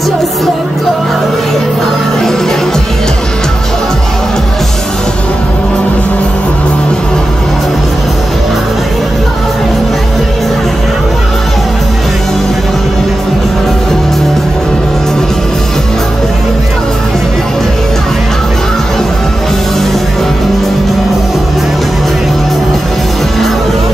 just let go.